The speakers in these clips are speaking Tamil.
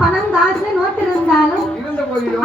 பணம் காசு நோட்டு இருந்தாலும்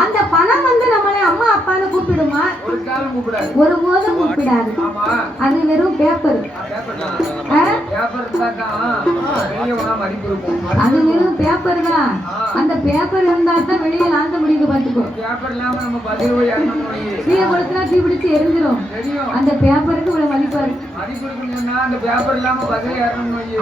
அந்த பணம் வந்து நம்மளை அம்மா அப்பான்னு கூப்பிடுமா? ஒரு காலம் கூப்பிடாது. அது வெறும் பேப்பர். அது வெறும் பேப்பர் தான் அந்த பேப்பர் இருந்தா தான் வெளியே லாந்த முடிக்க பார்த்துக்கோ. கீழே கொடுத்தா தீ பிடிச்சு எரிஞ்சிரும். அந்த பேப்பருக்கு இவ்வளவு மதிப்பு வை.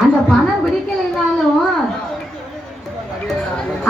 அந்த பணம் பிடிக்கலைனாலும்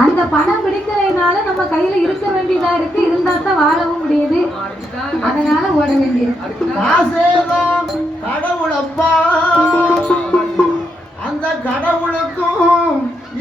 அந்த பணம் பிடிக்கலைனாலும் நம்ம கையில இருக்க வேண்டியதா இருக்கு. இருந்தா தான் வாழவும் முடியுது. அதனால ஓட வேண்டியது. கடவுளப்பா. அந்த கடவுளுக்கும்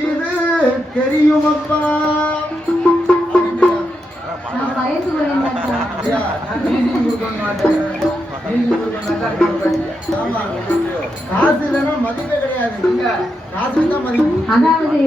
இது தெரியுமப்பா. நான் பயந்து போயிருந்தேன். காசு இல்லைன்னா மதிப்பே அதாவது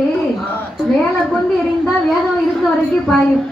வேலை கொண்டு எறிந்தா வேகம் இருக்க வரைக்கும் பாயும்.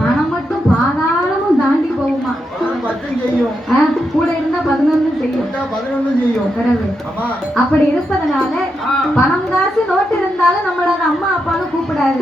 பணம் மட்டும் பாதாளமும் தாண்டி போகுமா? கூட இருந்தா பதினொன்னு செய்யும். அப்படி இருப்பதனால பணம் காசு நோட்டு இருந்தாலும் நம்மள அது அம்மா அப்பான்னு கூப்பிடாது.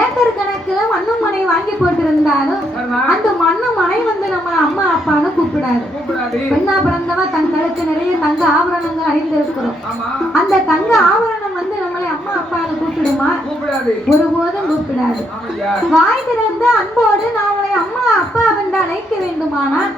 ஏக்கர் கணக்குல மண்ணும் மனை வாங்கி போட்டிருந்தாலும். அந்த மண்ணு மனை வந்து நம்மள அம்மா அப்பான்னு கூப்பிடாது கூப்பிடாது பெண்ணா பிறந்தவ தன் கழுத்து நிறைய தங்க ஆபரணங்கள் அணிந்திருக்கிறோம். அந்த தங்க ஆபரணம் வந்து நம்மளை அம்மா அப்பான்னு கூப்பிடுமா? ஒருபோதும் கூப்பிடாது. வாய் திறந்து அன்போடு நாமளை அம்மா அப்பா என்று அழைக்க வேண்டுமானால்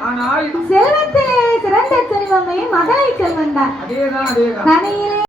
செல்வத்திலே சிறந்த செல்வமே மகளை அதேதான். தனியிலே